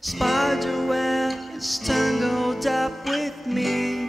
Spiderweb is tangled up with me,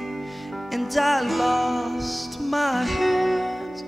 and I lost my head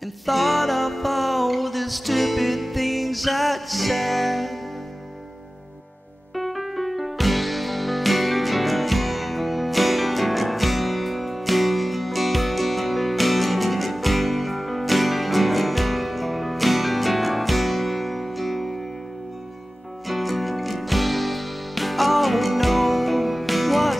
and thought of all the stupid things I'd said.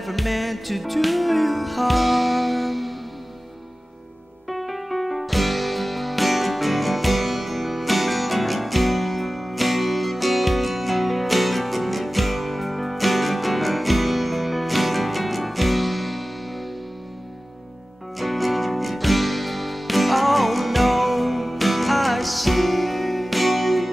never meant to do you harm.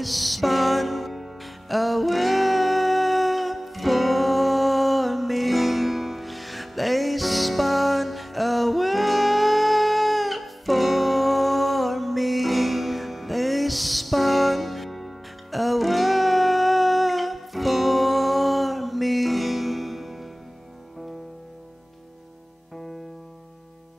respond away.